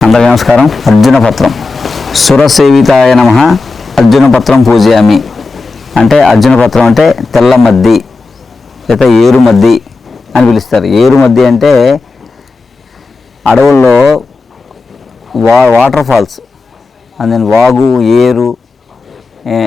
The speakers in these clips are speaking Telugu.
అందరికీ నమస్కారం. అర్జున పత్రం. సురసేవితాయ నమ. అర్జున పత్రం పూజయామి. అంటే అర్జున పత్రం అంటే తెల్ల మద్ది లేదా ఏరు మద్ది అని పిలుస్తారు. ఏరు మద్ది అంటే అడవుల్లో వా వాటర్ ఫాల్స్. అందుని వాగు ఏరు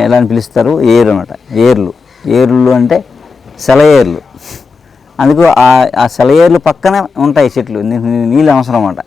ఎలా అని పిలుస్తారు? ఏరు అనమాట ఏర్లు. ఏర్లు అంటే సెలయేర్లు. అందుకు ఆ ఆ సెలయేర్లు పక్కనే ఉంటాయి చెట్లు. నీళ్ళు అవసరం అన్నమాట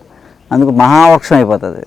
అందుకు మహావృక్షం అయిపోతుంది.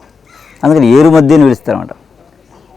అందుకని ఏరు మధ్య అని పిలుస్తారు అనమాట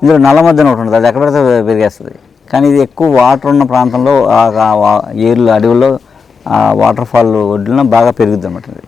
ఇందులో నల్ల మధ్యన ఒకటి ఉంటుంది అది ఎక్కడ పెడితే పెరిగేస్తుంది. కానీ ఇది ఎక్కువ వాటర్ ఉన్న ప్రాంతంలో ఆ- వా- ఏర్లు అడవుల్లో ఆ వాటర్ ఫాల్ ఒడ్డున బాగా పెరుగుద్ది అనమాట ఇది.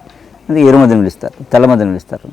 అందుకే ఏరు మధ్యన పిలుస్తారు తెల్ల మధ్యన పిలుస్తారు.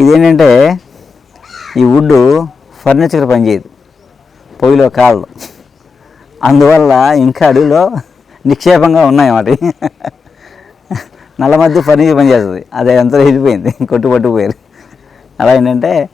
ఇదేంటంటే ఈ వుడ్ ఫర్నిచర్ పనిచేయదు. పొయ్యిలో కాళ్ళు. అందువల్ల ఇంకా అడవిలో నిక్షేపంగా ఉన్నాయి వాటి నల్ల మధ్య ఫర్నిచర్ పనిచేస్తుంది అది అంతా వెళ్ళిపోయింది. కొట్టు పట్టుకుపోయారు అలా ఏంటంటే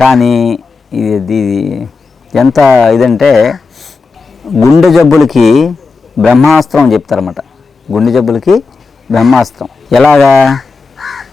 కానీ ఇది ఇది ఎంత ఇదంటే గుండె జబ్బులకి బ్రహ్మాస్త్రం అని చెప్తారన్నమాట. గుండె జబ్బులకి బ్రహ్మాస్త్రం. ఎలాగా?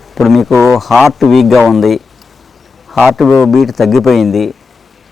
ఇప్పుడు మీకు హార్ట్ వీక్గా ఉంది. హార్ట్ బీట్ తగ్గిపోయింది.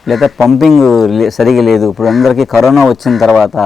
లేదా పంపింగ్ సరిగా లేదు. ఇప్పుడు అందరికీ కరోనా వచ్చిన తర్వాత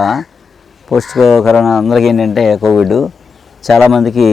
పోస్ట్ కరోనా అందరికీ ఏంటంటే కోవిడ్. చాలామందికి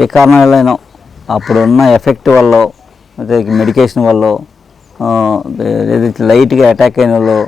ఏ కారణాలైనా అప్పుడు అప్పుడున్న ఎఫెక్ట్ వల్ల మెడికేషన్ వల్ల లేదా లైట్గా అటాక్ అయిన వాళ్ళు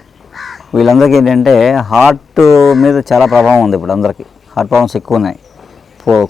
వీళ్ళందరికీ ఏంటంటే హార్ట్ మీద చాలా ప్రభావం ఉంది ఇప్పుడు అందరికీ. హార్ట్ ప్రాబ్లమ్స్ ఎక్కువ ఉన్నాయి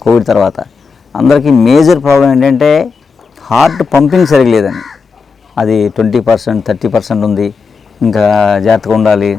కోవిడ్ తర్వాత. అందరికీ మేజర్ ప్రాబ్లం ఏంటంటే హార్ట్ పంపింగ్ సరిగలేదని అది ట్వంటీ పర్సెంట్ థర్టీ పర్సెంట్ ఉంది. ఇంకా జాగ్రత్తగా ఉండాలి.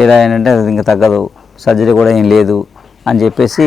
ఏదైనా ఏంటంటే అది ఇంకా తగ్గదు. సర్జరీ కూడా ఏం లేదు. అని చెప్పేసి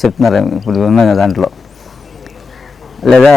చెప్తున్నారు. ఇప్పుడు ఉన్న దాంట్లో. లేదా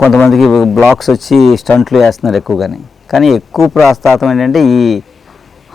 కొంతమందికి బ్లాక్స్ వచ్చి స్టంట్లు వేస్తున్నారు ఎక్కువగానే. కానీ ఎక్కువ ప్రాస్తాతం ఏంటంటే ఈ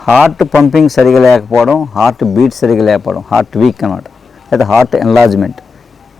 హార్ట్ పంపింగ్ సరిగా లేకపోవడం హార్ట్ బీట్ సరిగా లేకపోవడం హార్ట్ వీక్ అనమాట లేదా హార్ట్ ఎన్లాజ్మెంట్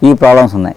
ఈ ప్రాబ్లమ్స్ ఉన్నాయి.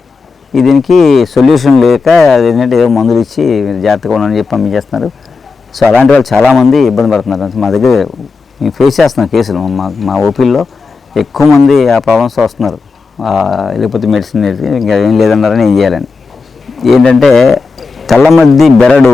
దీనికి సొల్యూషన్ లేక అది ఏంటంటే ఏదో మందులు ఇచ్చి మీరు జాగ్రత్తగా ఉండని చెప్పి పంపించేస్తున్నారు. సో అలాంటి వాళ్ళు చాలామంది ఇబ్బంది పడుతున్నారు. మా దగ్గర మేము ఫేస్ చేస్తున్నాం కేసులు. మా మా ఓపీల్లో ఎక్కువ మంది ఆ ప్రాబ్లమ్స్ వస్తున్నారు. వెళ్ళిపోతే మెడిసిన్ ఇంకా ఏం లేదన్నారని ఏం చేయాలని ఏంటంటే తెల్లమద్ది బెరడు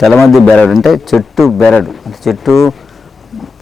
తెల్లమద్ది బెరడు అంటే చెట్టు బెరడు. అంటే చెట్టు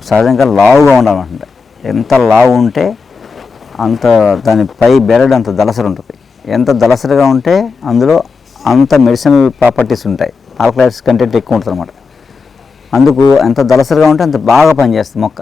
సహజంగా లావుగా ఉండాలన్నమాట ఎంత లావు ఉంటే అంత దాని పై బెరడు అంత దలసరు ఉంటుంది. ఎంత దలసరిగా ఉంటే అందులో అంత మెడిసినల్ ప్రాపర్టీస్ ఉంటాయి. ఆల్కలైడ్స్ కంటెంట్ ఎక్కువ ఉంటుంది అనమాట అందుకు ఎంత దలసరిగా ఉంటే అంత బాగా పనిచేస్తుంది మొక్క.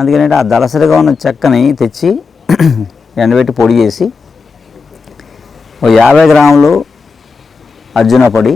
అందుకని ఆ దళసరిగా ఉన్న చెక్కని తెచ్చి ఎండబెట్టి పొడి చేసి ఓ యాభై గ్రాములు అర్జున పొడి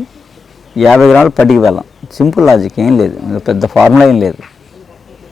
యాభై గ్రాములు పట్టికి బెల్లం. సింపుల్ లాజిక్ ఏం లేదు. పెద్ద ఫార్ములా ఏం లేదు.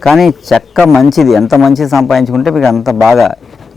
కానీ చెక్క మంచిది. ఎంత మంచిది సంపాదించుకుంటే మీకు అంత బాగా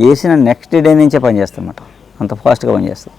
వేసిన నెక్స్ట్ డే నుంచే పనిచేస్తామన్నమాట అంత ఫాస్ట్గా పనిచేస్తుంది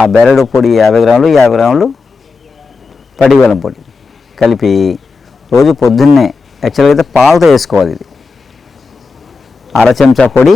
ఆ బెరడు పొడి యాభై గ్రాములు యాభై గ్రాములు పడి పొడి కలిపి రోజు పొద్దున్నే యాక్చువల్గా అయితే పాలతో వేసుకోవాలి ఇది. అర చెంచా పొడి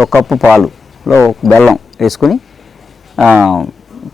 ఒక కప్పు పాలులో బెల్లం వేసుకుని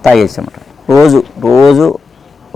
తాగేసామట. రోజు రోజు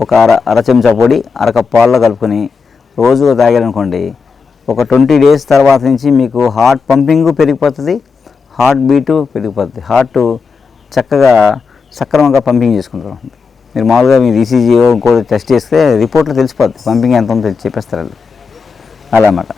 ఒక అర అర చెంచా పొడి అరకప్పు పాలలో కలుపుకొని రోజు తాగారనుకోండి ఒక ట్వంటీ డేస్ తర్వాత నుంచి మీకు హార్ట్ పంపింగ్ పెరిగిపోతుంది హార్ట్ బీటు పెరిగిపోతుంది. హార్ట్ చక్కగా సక్రమంగా పంపింగ్ చేసుకుంటారు మీరు మామూలుగా మీరు ఈసీజీ ఇంకోటి టెస్ట్ చేస్తే రిపోర్ట్లో తెలిసిపోద్ది పంపింగ్ ఎంత ఉందో చెప్పేస్తారు వాళ్ళు. అలా అన్నమాట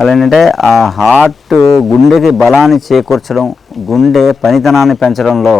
అలా ఏంటంటే ఆ హార్ట్ గుండెకి బలాన్ని చేకూర్చడం గుండె పనితనాన్ని పెంచడంలో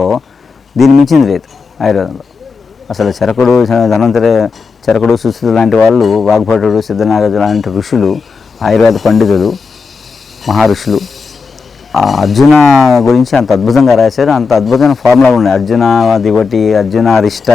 దీని మించింది లేదు ఆయుర్వేదంలో. అసలు చరకుడు ధనంతరి చరకుడు సుస్థితులు లాంటి వాళ్ళు వాగ్భటుడు సిద్ధనాగజు లాంటి ఋషులు ఆయుర్వేద పండితులు మహా ఋషులు ఆ అర్జున గురించి అంత అద్భుతంగా రాశారు. అంత అద్భుతమైన ఫార్ములాలు ఉన్నాయి. అర్జున దివటి అర్జున రిష్ట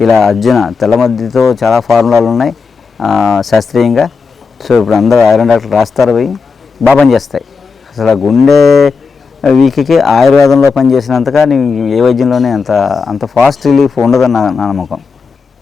ఇలా అర్జున తెల్లమద్దితో చాలా ఫార్ములాలు ఉన్నాయి. శాస్త్రీయంగా సో ఇప్పుడు అందరూ ఐరన్ డాక్టర్ రాస్తారు పోయి బాగా పనిచేస్తాయి అసలు ఆ గుండె వీక్కి ఆయుర్వేదంలో పనిచేసినంతగా నేను ఏ వైద్యంలోనే అంత అంత ఫాస్ట్ రిలీఫ్ ఉండదని నా నా నమ్మకం.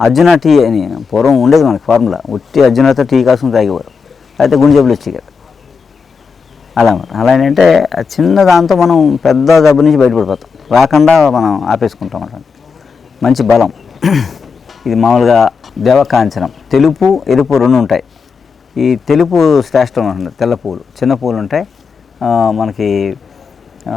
అర్జున టీ అని పూర్వం ఉండేది మనకి ఫార్ములా. ఉట్టి అర్జునతో టీ కాసుకుని తాగేవారు. అయితే గుండె జబ్బులు వచ్చాయి కదా. అలా అలా ఏంటంటే చిన్న దాంతో మనం పెద్ద జబ్బు నుంచి బయటపడిపోతాం. రాకుండా మనం ఆపేసుకుంటాం అంటే మంచి బలం. ఇది మామూలుగా దేవకాంచనం. తెలుపు ఎరుపు రెండు ఉంటాయి. ఈ తెలుపు శ్రేష్టం ఉంటుంది తెల్ల పూలు చిన్న పూలు ఉంటాయి. మనకి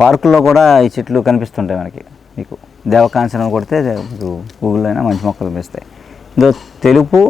పార్కుల్లో కూడా ఈ చెట్లు కనిపిస్తుంటాయి మనకి. మీకు దేవకాంచనం కొడితే మీకు గూగుల్లో అయినా మంచి మొక్కలు కనిపిస్తాయి ఇందులో తెలుపు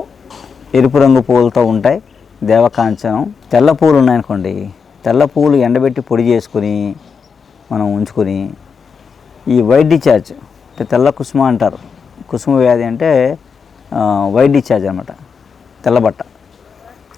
ఎరుపు రంగు పూలతో ఉంటాయి. దేవకాంచనం తెల్ల పూలు ఉన్నాయనుకోండి తెల్ల పూలు ఎండబెట్టి పొడి చేసుకొని మనం ఉంచుకొని ఈ వైట్ డిశ్చార్జ్ అంటే తెల్ల కుసుమ అంటారు. కుసుమ వ్యాధి అంటే వైట్ డిశ్చార్జ్ అనమాట తెల్లబట్ట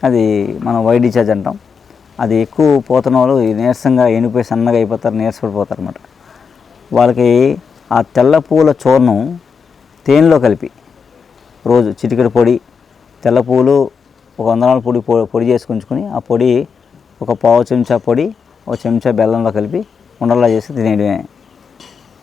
అది మనం వైట్ డిశ్చార్జ్ అంటాం. అది ఎక్కువ పోతున్న వాళ్ళు నీరసంగా ఎనిపోయి సన్నగా అయిపోతారు నీరసపడిపోతారు అనమాట వాళ్ళకి ఆ తెల్ల పూల చూర్ణం తేనెలో కలిపి రోజు చిటికెడు పొడి తెల్ల పూలు ఒక నాలుగు పొడి పొడి చేసుకుంచుకొని ఆ పొడి ఒక పావు చెంచా పొడి ఒక చెంచా బెల్లంలో కలిపి ఉండలా చేసి తినేయడమే.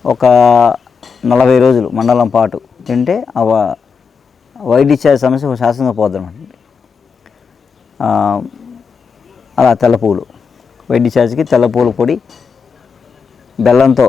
ఒక నలభై రోజులు మండలం పాటు తింటే ఆ వైట్ డిశ్చార్జ్ సమస్య శాశ్వతంగా పోద్ది అనమాట అలా తెల్ల పువ్వులు వైట్ తెల్లపూల తెల్ల పొడి బెల్లంతో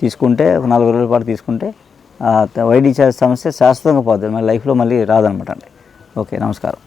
తీసుకుంటే ఒక నలభై రోజుల పాటు తీసుకుంటే వైడ్ ఛార్జ్ సమస్య శాశ్వతంగా పోతుంది. మళ్ళీ లైఫ్లో మళ్ళీ రాదనమాట అండి. ఓకే నమస్కారం.